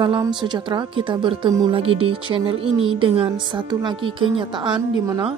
Salam sejahtera, kita bertemu lagi di channel ini dengan satu lagi kenyataan di mana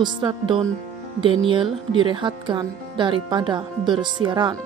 Ustadz Don Daniel direhatkan daripada bersiaran.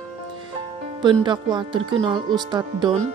Pendakwa terkenal Ustadz Don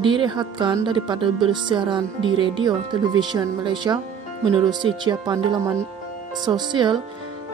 direhatkan daripada bersiaran di radio televisyen Malaysia menerusi ciapan di laman sosial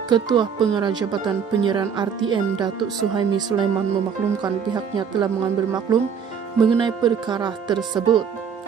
Ketua Pengarah Jabatan Penyiaran RTM Datuk Suhaimi Sulaiman memaklumkan pihaknya telah mengambil maklum mengenai perkara tersebut.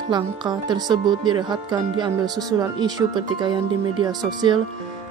Langkah tersebut direhatkan diambil susulan isu pertikaian di media sosial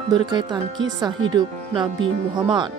berkaitan kisah hidup Nabi Muhammad.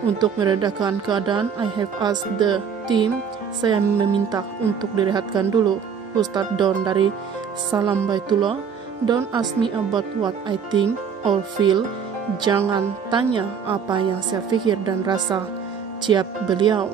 Untuk meredakan keadaan, I have asked the team, saya meminta untuk direhatkan dulu. Ustadz Don dari Salam Baitullah, don't ask me about what I think or feel, Jangan tanya apa yang saya pikir dan rasa, ciap beliau.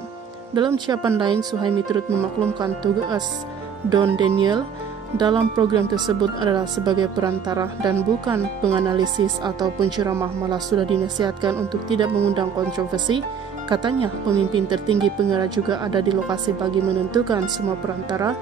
Dalam ciapan lain, Suhaimi turut memaklumkan tugas Don Daniel dalam program tersebut adalah sebagai perantara dan bukan penganalisis atau penceramah malah sudah dinasihatkan untuk tidak mengundang kontroversi. Katanya, pemimpin tertinggi pengarah juga ada di lokasi bagi menentukan semua perantara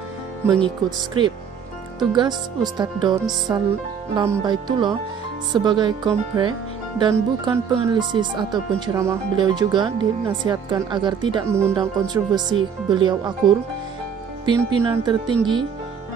mengikut skrip. Tugas Ustadz Don Salam Baitullah sebagai kompre dan bukan penganalisis atau penceramah. Beliau juga dinasihatkan agar tidak mengundang kontroversi. Beliau akur. Pimpinan tertinggi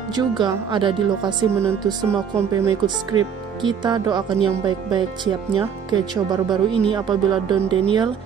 juga ada di lokasi menentu semua kompe mengikut skrip. Kita doakan yang baik-baik siapnya. Kecau baru-baru ini apabila Don Daniel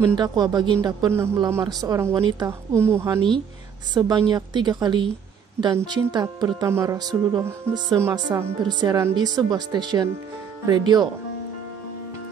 mendakwa Baginda pernah melamar seorang wanita, Ummu Hani, sebanyak tiga kali dan cinta pertama Rasulullah semasa bersiaran di sebuah stasiun radio.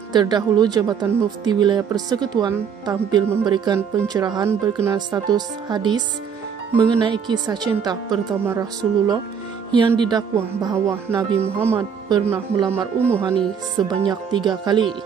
Terdahulu Jabatan Mufti Wilayah Persekutuan tampil memberikan pencerahan berkenaan status hadis mengenai kisah cinta pertama Rasulullah yang didakwa bahwa Nabi Muhammad pernah melamar Ummu Hani sebanyak tiga kali.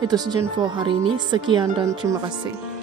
Itu saja info hari ini. Sekian dan terima kasih.